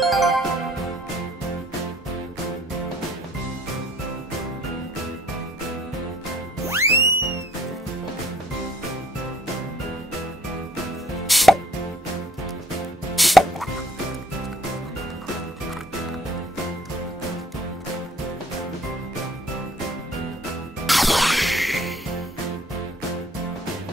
Música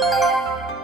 Música